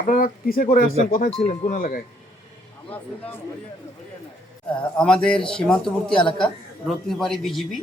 আপনারা কিসে করে আসছেন? কোথায় ছিলেন? কোন এলাকায়? আমাদের সীমান্তবর্তী এলাকা, রত্নীবাড়ি বিজিবি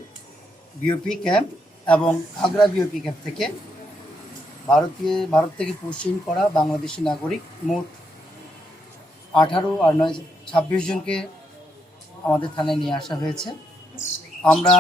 বিওপি ক্যাম্প এবং আগ্রা বিওপি ক্যাম্প থেকে ভারতীয়, ভারত থেকে পশ্চিম করা বাংলাদেশি নাগরিক মোট আঠারো আর নয়, ছাব্বিশ জনকে আমাদের থানায় নিয়ে আসা হয়েছে। আমরা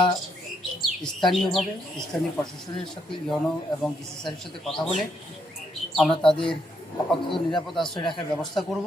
স্থানীয়ভাবে, স্থানীয় প্রশাসনের সাথে ইয়নো এবং ডিসিসারের সাথে কথা বলে আমরা তাদের আপাতত নিরাপদ আশ্রয় রাখার ব্যবস্থা করব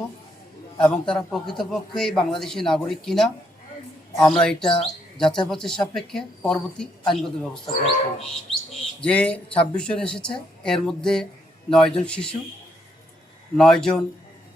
এবং তারা প্রকৃতপক্ষেই বাংলাদেশি নাগরিক কিনা, আমরা এটা যাচাই বাছাই সাপেক্ষে পরবর্তী আইনগত ব্যবস্থা গ্রহণ করব। যে ছাব্বিশ জন এসেছে, এর মধ্যে নয়জন শিশু নয়জন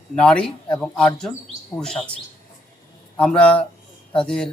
নারী এবং আটজন পুরুষ আছে। আমরা তাদের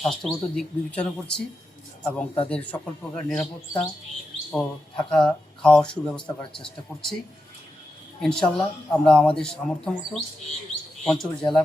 স্বাস্থ্যগত দিক বিবেচনা করছি। এবং তাদের সকল প্রকার নিরাপত্তা ও থাকা খাওয়ার সুব্যবস্থা করার চেষ্টা করছি। ইনশাল্লাহ আমরা আমাদের সামর্থ্য মতো, পঞ্চগড় জেলা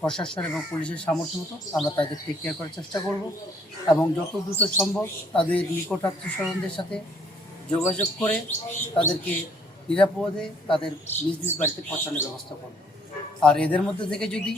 প্রশাসন এবং পুলিশের সামর্থ্য মতো আমরা তাদের টেক কেয়ার করার চেষ্টা করব এবং যত দ্রুত সম্ভব তাদের নিকট আত্মীয়স্বজনদের সাথে যোগাযোগ করে তাদেরকে নিরাপদে তাদের নিজ নিজ বাড়িতে পৌঁছানোর ব্যবস্থা করব। আর এদের মধ্যে থেকে যদি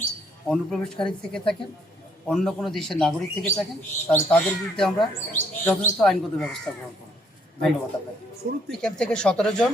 অনুপ্রবেশকারী থেকে থাকেন অন্য কোনো দেশের নাগরিক থেকে থাকেন তাহলে তাদের বিরুদ্ধে আমরা যথাযথ আইনগত ব্যবস্থা গ্রহণ করব। ধন্যবাদ আপনাকে। শুরুতে ক্যাম্প থেকে সতেরো জন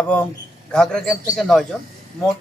এবং ঘাগরা ক্যাম্প থেকে নয় জন মোট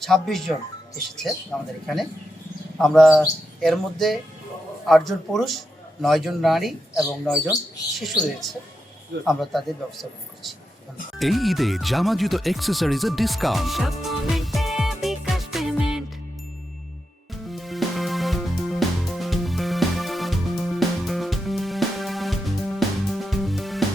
ছাব্বিশ জন এসেছে আমাদের এখানে। আমরা এর মধ্যে আটজন পুরুষ নয়জন নারী এবং নয়জন শিশু রয়েছে। আমরা তাদের ব্যবস্থা গ্রহণ করছি। এই ঈদে জামা জুতো অ্যাক্সেসরিজের ডিসকাউন্ট